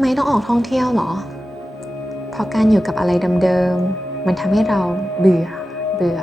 ไมต้องออกท่องเที่ยวเหรอ เพราะการอยู่กับอะไรเดิมๆ มันทำให้เราเบื่อ เบื่อ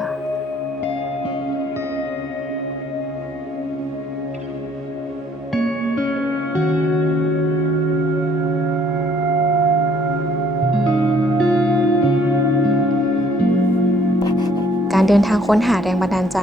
การเดินทางค้นหาแรงบันดาลใจ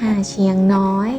หาเชียงน้อย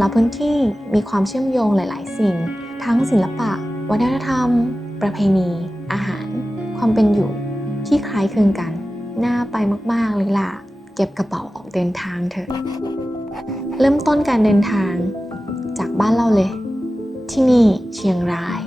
ละพื้นที่มีความเชื่อมโยงหลาย ๆ สิ่ง ทั้งศิลปะ วัฒนธรรม ประเพณี อาหาร ความเป็นอยู่ที่คล้ายคลึงกัน น่าไปมาก ๆ เลยล่ะ เก็บกระเป๋าออกเดินทางเถอะ เริ่มต้นการเดินทาง จากบ้านเราเลย ที่นี่เชียงราย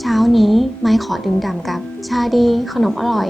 เช้านี้ไม่ขอดื่มด่ำกับชาดีขนมอร่อย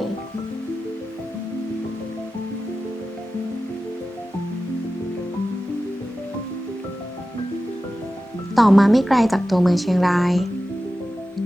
ต่อมาไม่ไกลจากตัวเมืองเชียงราย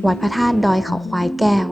วัดพระธาตุดอยเขาควายแก้ว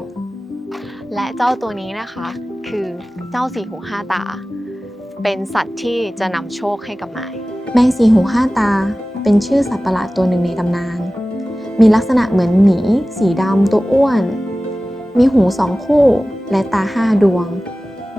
และเจ้าตัวนี้นะคะ คือเจ้าสีหูห้าตา เป็นสัตว์ที่จะนำโชคให้กับไม้แมงสีหูห้าตา เป็นชื่อสัตว์ประหลาดตัวหนึ่งในตำนาน มีลักษณะเหมือนหมี สีดำตัวอ้วน มีหูสองคู่และตาห้าดวง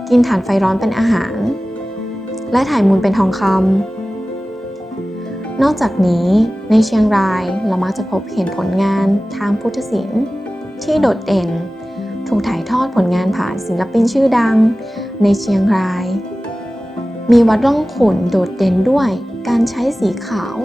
กินถ่านไฟร้อนเป็นอาหาร และถ่ายมูลเป็นทองคำ นอกจากนี้ในเชียงรายเรามักจะพบเห็นผลงานทางพุทธศิลป์ที่โดดเด่น ถูกถ่ายทอดผลงานผ่านศิลปินชื่อดัง ในเชียงราย มีวัดร่องขุนโดดเด่นด้วยการใช้สีขาว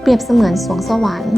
เปรียบเสมือนสวงสวรรค์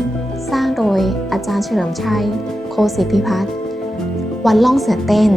สร้างโดยอาจารย์เฉลิมชัย โคศิพิพัฒน์วัดล่องเสือเต้น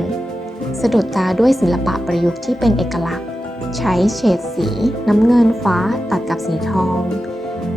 สะดุดตาด้วยศิลปะประยุกต์ที่เป็นเอกลักษณ์ ใช้เฉดสีน้ำเงินฟ้าตัดกับสีทอง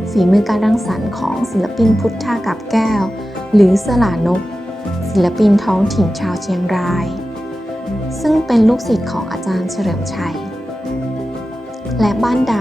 ฝีมือการรังสรรค์ของศิลปินพุทธากับแก้ว หรือสลานก ศิลปินท้องถิ่นชาวเชียงราย ซึ่งเป็นลูกศิษย์ของอาจารย์เฉลิมชัย และบ้านด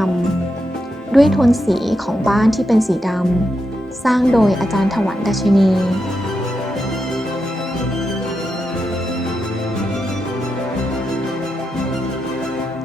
ำด้วยโทนสีของบ้านที่เป็นสีดำสร้างโดยอาจารย์ถวันดัชนี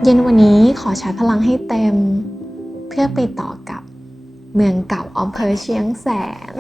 เย็นวันนี้ขอใชาร์จพลังให้เต็ม เพื่อไปต่อกับเมืองเก่าอำเภอเชียงแสน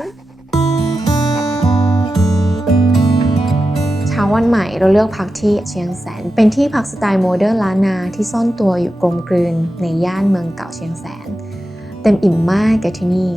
เช้าวันใหม่เราเลือกพักที่เชียงแสน เป็นที่พักสไตล์โมเดิร์นล้านนาที่ซ่อนตัวอยู่กลมกลืนในย่านเมืองเก่าเชียงแสน เต็มอิ่มมากกับที่นี่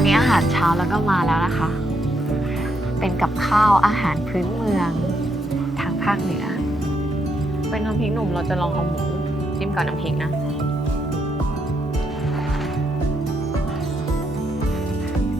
อนนี้อาหารเช้าแล้วก็มาแล้วนะคะ เป็นกับข้าวอาหารพื้นเมืองทางภาคเหนือ เป็นน้ำพริกหนุ่มเราจะลองเอาหมูจิ้มกับน้ำพริกนะ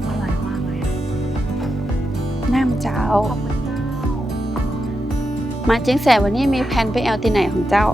อร่อยมากเลยอะน้ำเจ้า ขอบคุณเจ้า มาเจียงแสนวันนี้มีแผนไปแอลที่ไหนของเจ้า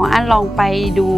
อ๋ออันลองไปดู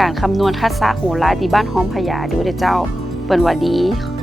การคำนวณทัศน์โหราที่บ้านห้อมพญาดูเด้อเจ้าเปิ่นว่าดี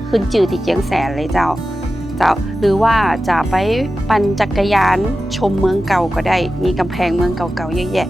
ขึ้นจือที่เจียงแสนเลยเจ้าเจ้าหรือว่าจะไปปั่นจักรยานชมเมืองเก่าก็ได้ มีกำแพงเมืองเก่าๆเยอะแยะ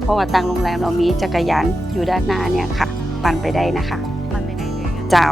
เพราะว่าต่างโรงแรมเรามีจักรยานอยู่ด้านหน้าเนี่ยค่ะ ปั่นไปได้นะคะมันไม่ได้เลยอะเจ้า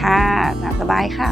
ค่ะตามสบายค่ะ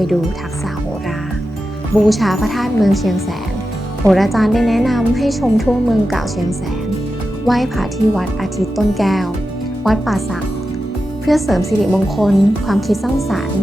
ไปดูทักษะโหรา บูชาพระธาตุเมืองเชียงแสนโหราจารย์ได้แนะนำให้ชมทั่วเมืองเก่าเชียงแสน ไหว้พระที่วัดอาทิตย์ต้นแก้ว วัดป่าสัก เพื่อเสริมสิริมงคล ความคิดสร้างสรรค์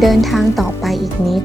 เดินทางต่อไปอีกนิด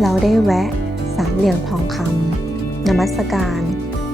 เราได้แวะสามเหลี่ยมทองคำนมัสการ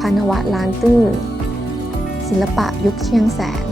พานวัตล้านตื้อ ศิลปะยุคเชียงแสน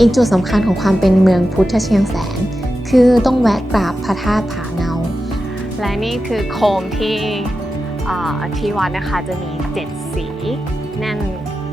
อีกจุดสำคัญของความเป็นเมืองพุทธเชียงแสน คือต้องแวะกราบพระธาตุผาเนา และนี่คือโคมที่ที่วัดนะคะจะมีเจ็ดสีนั่น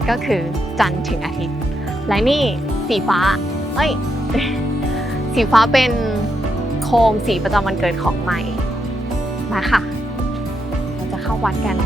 ก็คือจันทร์ถึงอาทิตย์ และนี่สีฟ้า เอ้ย สีฟ้าเป็นโคมสีประจำวันเกิดของใหม่มาค่ะ เราจะเข้าวัดกัน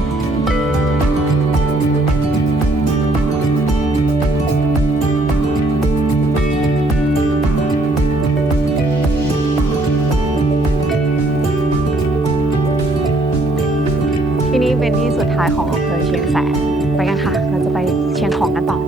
ายของอำเภอเชียงแสน ไปกันค่ะ เราจะไปเชียงของกันต่อ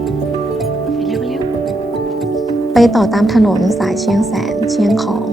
ไปเร็วไปเร็วไปต่อตามถนนสายเชียงแสน เชียงของ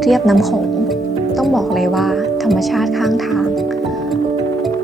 เรียบน้ำโขง ต้องบอกเลยว่าธรรมชาติข้างทาง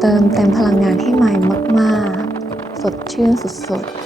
เติมเต็มพลังงานให้ใหม่มากๆ สดชื่นสุดๆ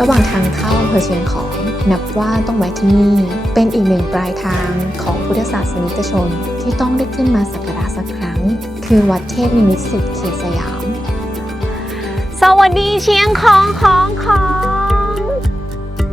ระหว่างทางเข้าอำเภอเชียงของ นับว่าต้องแวะที่นี่ เป็นอีกหนึ่งปลายทางของพุทธศาสนิกชนที่ต้องได้ขึ้นมาสักการะสักครั้ง คือวัดเทพนิมิตรสุดเขตสยาม สวัสดีเชียงของของของ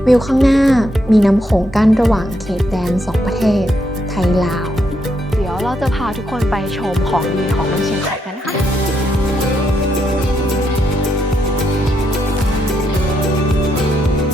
วิวข้างหน้ามีน้ำโขงกั้นระหว่างเขตแดนสองประเทศ ไทยลาว เดี๋ยวเราจะพาทุกคนไปชมของดีของเมืองเชียงของกันนะคะ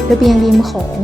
ระเบียงริมโขง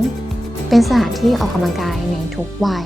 เป็นสถานที่ออกกำลังกายในทุกวัย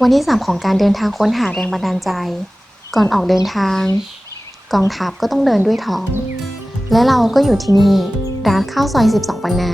วันที่ 3 ของการเดินทางค้นหาแรงบันดาลใจ ก่อนออกเดินทาง กองทัพก็ต้องเดินด้วยท้อง และเราก็อยู่ที่นี่ร้านข้าวซอย 12 ปันนา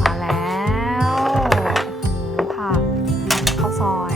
มาแล้วผักข้าวซอย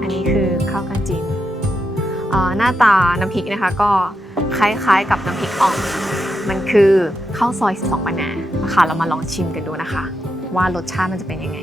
อันนี้คือข้าวกันจินหน้าตาน้ำพริกนะคะก็ ล้ายๆ กับน้ำพริกอ่อง มันคือข้าวซอย 12ปานาค่ะเรามาลองชิมกันดูนะคะ ว่ารสชาติมันจะเป็นยังไง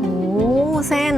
โอ้เส้น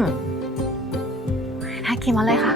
น่ากินมากเลยค่ะ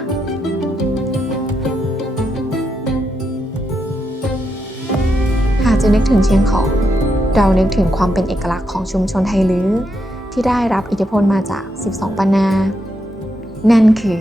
หากจะนึกถึงเชียงของ เรานึกถึงความเป็นเอกลักษณ์ของชุมชนไทยลื้อที่ได้รับอิทธิพลมาจาก 12 ปนนานั่นคือ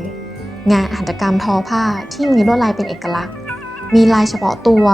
งานหัตถกรรมทอผ้าที่มีลวดลายเป็นเอกลักษณ์ มีลายเฉพาะตัว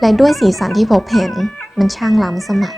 และด้วยสีสันที่พบเห็นมันช่างล้ำสมัย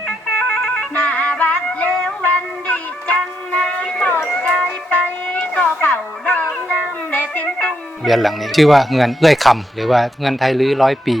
หน้าบัดเร็ววันดีจังนายโปรดใจไปก็เป่าเริ่มน้ำในติ้นตุ้งเรือนหลังนี้ชื่อว่าเงินเอื้อยคำหรือว่าเงินไทยลื้อร้อยปี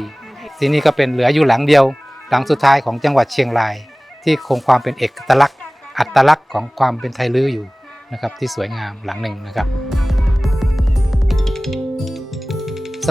ที่นี่ก็เป็นเหลืออยู่หลังเดียว หลังสุดท้ายของจังหวัดเชียงราย ที่คงความเป็นเอกลักษณ์ อัตลักษณ์ของความเป็นไทยลื้ออยู่นะครับที่สวยงามหลังหนึ่งนะครับ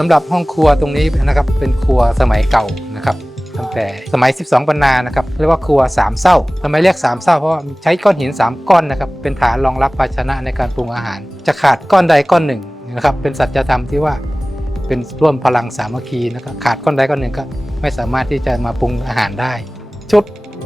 สำหรับห้องครัวตรงนี้นะครับเป็นครัวสมัยเก่านะครับตั้งแต่สมัย 12ปันนานะครับเรียกว่าครัวสามเศร้าทำไมเรียกสามเศร้าเพราะใช้ก้อนหิน 3 ก้อนนะครับเป็นฐานรองรับภาชนะในการปรุงอาหาร จะขาดก้อนใดก้อนหนึ่งนะครับเป็นสัจธรรมที่ว่าเป็นร่วมพลังสามัคคีนะครับขาดก้อนใดก้อนหนึ่งก็ไม่สามารถที่จะมาปรุงอาหารได้ ชุด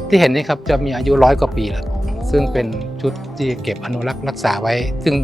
ที่เห็นนี่ครับจะมีอายุร้อยกว่าปีแล้วซึ่งเป็นชุดที่เก็บอนุรักษ์รักษาไว้ ซึ่ง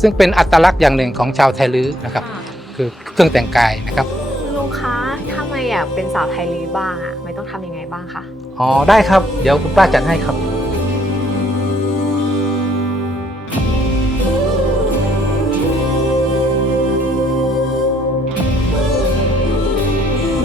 ซึ่งเป็นอัตลักษณ์อย่างหนึ่งของชาวไทยลื้อนะครับ คือเครื่องแต่งกายนะครับคุณลุงคะถ้าไม่อยากเป็นสาวไทยลีบ้างอะไม่ต้องทำยังไงบ้างคะอ๋อได้ครับ เดี๋ยวคุณป้าจัดให้ครับ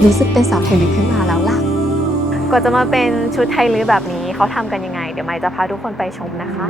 รู้สึกเป็นสาวไทยลื้อขึ้นมาแล้วล่ะกว่าจะมาเป็นชุดไทยลื้อแบบนี้เขาทำกันยังไง เดี๋ยวไมค์จะพาทุกคนไปชมนะคะ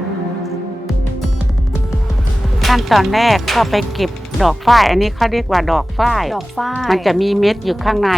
ขั้นตอนแรกก็ไปเก็บดอกฝ้าย อันนี้เขาเรียกว่าดอกฝ้าย ดอกฝ้าย มันจะมีเม็ดอยู่ข้างใน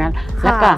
นะค่ะแล้วก็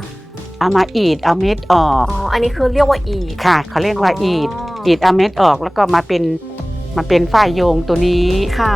เอามาอีดเอาเม็ดออกอ๋ออันนี้คือเรียกว่าอีดค่ะเขาเรียกว่าอ๋ออีอีดอีดเอาเม็ดออกแล้วก็มาเป็นมาเป็นฝ้ายโยงตัวนี้ค่ะ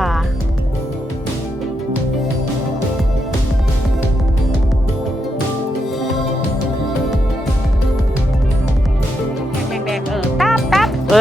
แดงๆเออตับตับเอ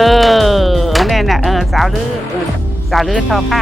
อเนี่ยน่ะเออสาวลือเออ สาวลือทอผ้า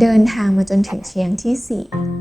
เดินทางมาจนถึงเชียงที่ 4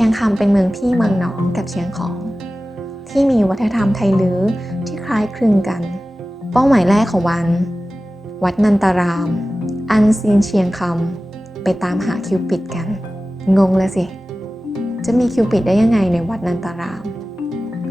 ชียงคำเป็นเมืองพี่เมืองน้องกับเชียงของ ที่มีวัฒนธรรมไทยลื้อที่คล้ายคลึงกัน เป้าหมายแรกของวัน วัดนันตาราม อันซีนเชียงคำไปตามหาคิวปิดกัน งงเลยสิ จะมีคิวปิดได้ยังไงในวัดนันตาราม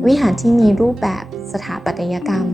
วิหารที่มีรูปแบบสถาปัตยกรรม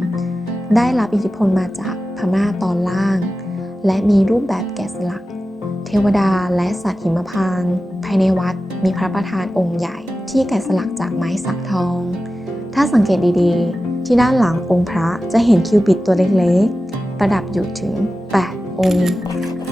ได้รับอิทธิพลมาจากพม่าตอนล่าง และมีรูปแบบแกะสลัก เทวดาและสัตว์หิมพานต์ภายในวัด มีพระประธานองค์ใหญ่ที่แกะสลักจากไม้สักทอง ถ้าสังเกตดีๆ ที่ด้านหลังองค์พระจะเห็นคิวปิดตัวเล็กๆ ประดับอยู่ถึง 8 องค์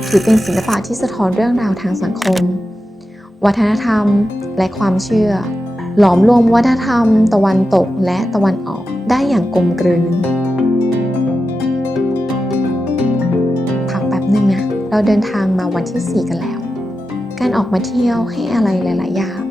ถือเป็นศิลปะที่สะท้อนเรื่องราวทางสังคม วัฒนธรรมและความเชื่อ หลอมรวมวัฒนธรรม ตะวันตกและตะวันออกได้อย่างกลมกลืนพักแป๊บหนึ่งนะเราเดินทางมาวันที่ 4 กันแล้ว การออกมาเที่ยวให้อะไรหลาย ๆ อย่าง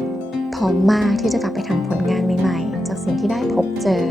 พร้อมมากที่จะกลับไปทำผลงานใหม่ ๆ จากสิ่งที่ได้พบเจอ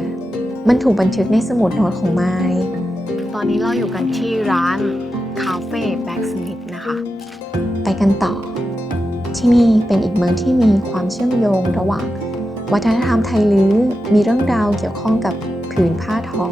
มันถูกบันทึกในสมุดโน้ตของไมล์ตอนนี้เราอยู่กันที่ร้านคาเฟ่แบ็กสมิธนะคะ ไปกันต่อ ที่นี่เป็นอีกเมืองที่มีความเชื่อมโยงระหว่าง วัฒนธรรมไทยลื้อมีเรื่องราวเกี่ยวข้องกับผืนผ้าทอ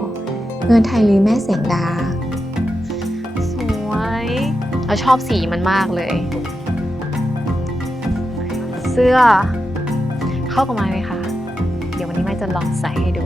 เงินไทยลื้อแม่เสียงดา สวย เราชอบสีมันมากเลยเสื้อ เข้ากับไม้ไหมคะ เดี๋ยววันนี้แม่จะลองใส่ให้ดู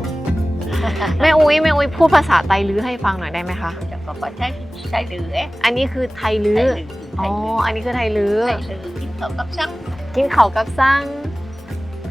แม่อุ้ยแม่อุ้ยพูดภาษาไตลื้อให้ฟังหน่อยได้ไหมคะ จะก็ใช้ใช้ดื้อเอ๊ะอันนี้คือไทยลื้อใช้อ๋อดื้ออันนี้คือไทยลื้อ ใช้ดื้อกินข้าวกับซังกินเขาวกับซัง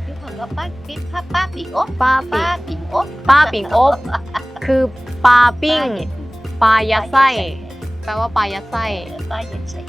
กินข้าวกับป้าปิ้งป้าป้าปิ้งอบปลาป้าปิ้งปิ้งอบป้าปิ่งอบคือปลาปิ้งปลายัดไส้แปลว่าปลายัดไส้ป้าเย็นใส่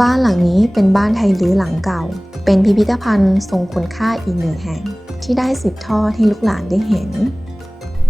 บ้านหลังนี้เป็นบ้านไทยลื้อหลังเก่า เป็นพิพิธภัณฑ์ทรงคุณค่าอีกหนึ่งแห่ง ที่ได้สืบทอดให้ลูกหลานได้เห็น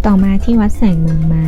ต่อมาที่วัดแสงเมืองมา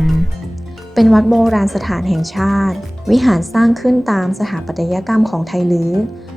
เป็นวัดโบราณสถานแห่งชาติ วิหารสร้างขึ้นตามสถาปัตยกรรมของไทยลื้อ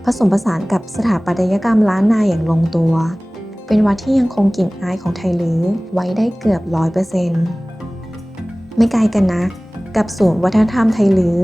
ผสมผสานกับสถาปัตยกรรมล้านนาอย่างลงตัว เป็นวัดที่ยังคงกลิ่นอายของไทยลื้อไว้ได้เกือบร้อยเปอร์เซ็นต์ไม่ไกลกันนะ กับศูนย์วัฒนธรรมไทยลื้อ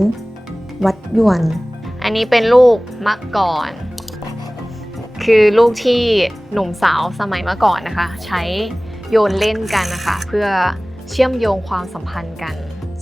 วัดหยวน อันนี้เป็นลูกมะก่อน คือลูกที่หนุ่มสาวสมัยเมื่อก่อนนะคะ ใช้โยนเล่นกันนะคะเพื่อเชื่อมโยงความสัมพันธ์กัน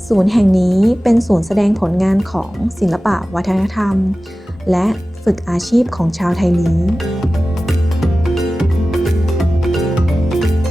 ศูนย์แห่งนี้เป็นศูนย์แสดงผลงานของศิลปะวัฒนธรรม และฝึกอาชีพของชาวไทยลื้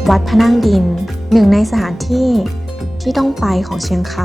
วัดพนังดิน หนึ่งในสถานที่ที่ต้องไปของเชียงค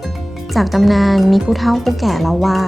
ำจากตำนานมีผู้เฒ่าผู้แก่เล่าว่า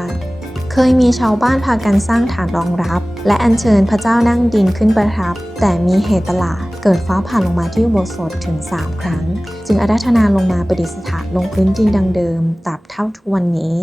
เคยมีชาวบ้านพากันสร้างฐานรองรับ และอัญเชิญพระเจ้านั่งดินขึ้นประทับ แต่มีเหตุประหลาดเกิดฟ้าผ่าลงมาที่อุโบสถถึง 3 ครั้ง จึงอาราธนาลงมาประดิษฐานลงพื้นดินดังเดิมตราบเท่าทุกวันนี้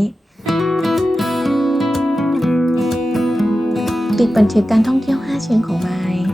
ปิดบันทึกการท่องเที่ยว 5 เชียงของไมล์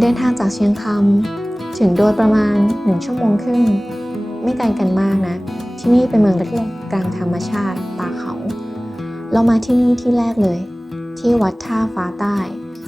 เดินทางจากเชียงคำถึงโดยประมาณ 1 ชั่วโมงครึ่งไม่ไกลกันมากนะ ที่นี่เป็นเมืองเล็กๆกลางธรรมชาติป่าเขา เรามาที่นี่ที่แรกเลย ที่วัดท่าฟ้าใต้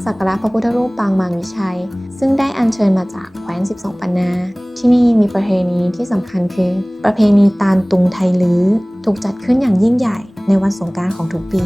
สักการะพระพุทธรูปปางมารวิชัย ซึ่งได้อัญเชิญมาจากแคว้น 12 ปันนา ที่นี่มีประเพณีที่สำคัญคือ ประเพณีตาลตุงไทยลื้อ ถูกจัดขึ้นอย่างยิ่งใหญ่ในวันสงการของทุกปี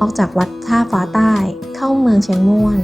ออกจากวัดท่าฟ้าใต้ เข้าเมืองเชียงม่วน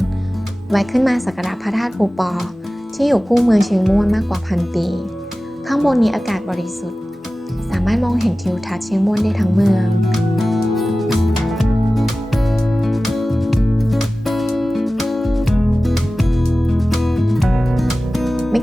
แวะขึ้นมาสักการะพระธาตุภูปอ ที่อยู่คู่เมืองเชียงม่วนมากกว่าพันปี ข้างบนนี้อากาศบริสุทธิ์ สามารถมองเห็นทิวทัศน์เชียงม่วนได้ทั้งเมือง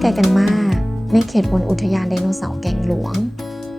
ไม่ไกลกันมาก ในเขตบนอุทยานไดโนเสาร์แก่งหลวง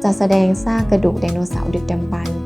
จะแสดงซากกระดูกไดโนเสาร์ดึกดำบรรพ์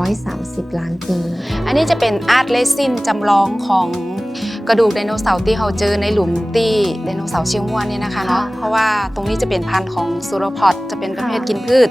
130 ล้านปี อันนี้จะเป็นอาร์ตเลซินจำลองของกระดูกไดโนเสาร์ที่เขาเจอในหลุมที่ไดโนเสาร์เชียงม่วนเนี่ยนะคะเนาะค่ะเพราะว่าตรงนี้จะเป็นพันธุ์ของซูโรพอดจะเป็นประเภทกินพืช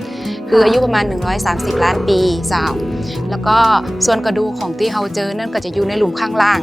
คืออายุประมาณ 130 ล้านปีสาว แล้วก็ส่วนกระดูกของที่เขาเจอนั่นก็จะอยู่ในหลุมข้างล่าง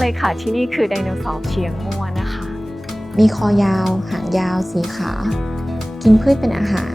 เลยค่ะ ที่นี่คือไดโนเสาร์เชียงม่วนนะคะ มีคอยาว หางยาว สีขา กินพืชเป็นอาหาร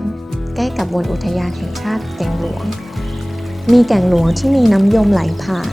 ใกล้กับบนอุทยานแห่งชาติแก่งหลวง มีแก่งหลวงที่มีน้ำยมไหลผ่าน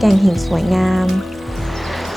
แก่งหินสวยงาม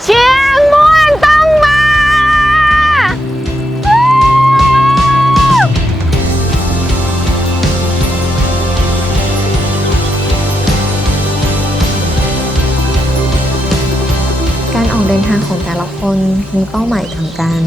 เชีย การออกเดินทางของแต่ละคนมีเป้าหมายต่างกัน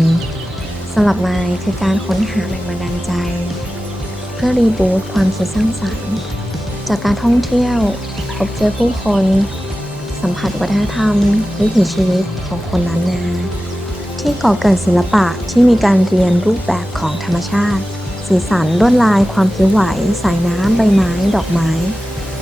สำหรับไมค์คือการค้นหาแรงบันดาลใจ เพื่อรีบูตความคิดสร้างสรรค์ จากการท่องเที่ยวพบเจอผู้คน สัมผัสวัฒนธรรม วิถีชีวิตของคนล้านนา ที่ก่อเกิดศิลปะที่มีการเรียนรูปแบบของธรรมชาติ สีสันลวดลายความผิวไหว สายน้ำใบไม้ ดอกไม้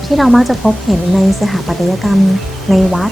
ที่เรามักจะพบเห็นในสถาปัตยกรรมในวัด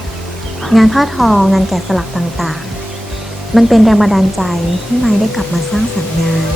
งานผ้าทองงานแกะสลักต่างๆ มันเป็นแรงบันดาลใจให้ไม้ได้กลับมาสร้างสรรค์งาน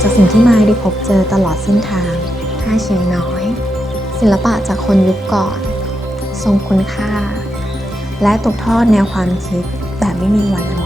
จากสิ่งที่ไม้ได้พบเจอตลอดเส้นทางท่าเชียงน้อย ศิลปะจากคนยุคก่อน ทรงคุณค่า และตกทอดแนวความคิดแบบไม่มีวันหมด